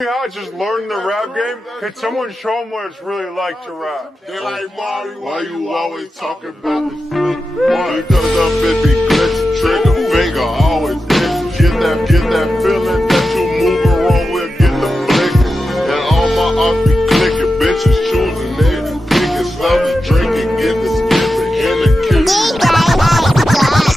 I just learned the rap game. Can someone show them what it's really like to rap? They like Mario, why you always talking about this shit? Why? Because that bitch be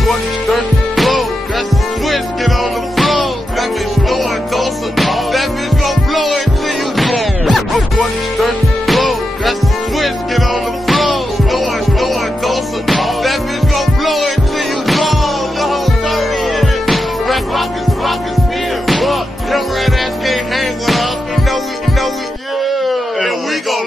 the cup. What that's a switch, get on the flow. That bitch throwing dosing, that bitch gon' blow it you blow. What thirsty flow, that's a switch, get on the flow. Throwing, throwing dosing, that bitch gon' blow it you blow. The whole 30 in it. Rest pockets, pockets, near. What? Young red ass can't hang with us. You know we, know we, yeah. And we gon'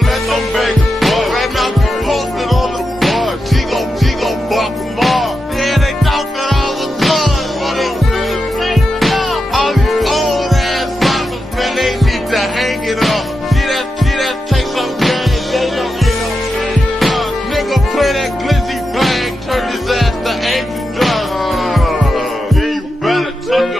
let them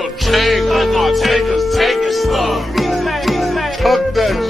Take chain. Take us, take us. Tuck that